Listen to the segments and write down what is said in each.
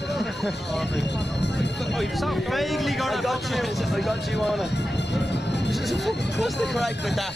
Oh, you sound vaguely got I got you. I got you on it. What's the correct with that?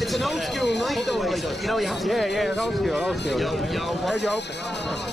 it's an old school night though. Like, you know, you have to. Yeah, yeah, it's old school, old school. Yo, yo, How'd you open?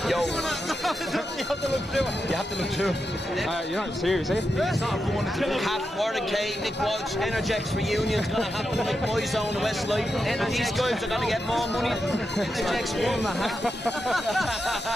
yo. you have to look through it. You have to look through it. Uh, you're not serious, eh? Half Warren K, Mick Walsh, Energex reunion's gonna happen like my zone, Westlife. And these guys are gonna get more money. Energex one and a half.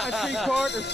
And three quarters.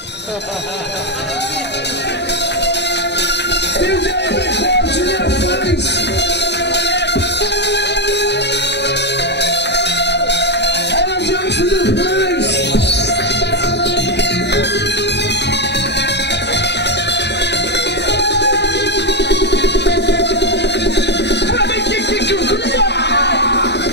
Thank you.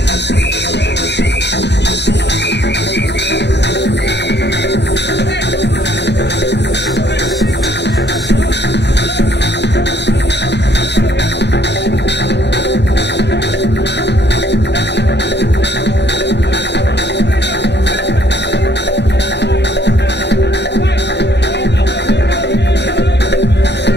Assim.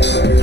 Thank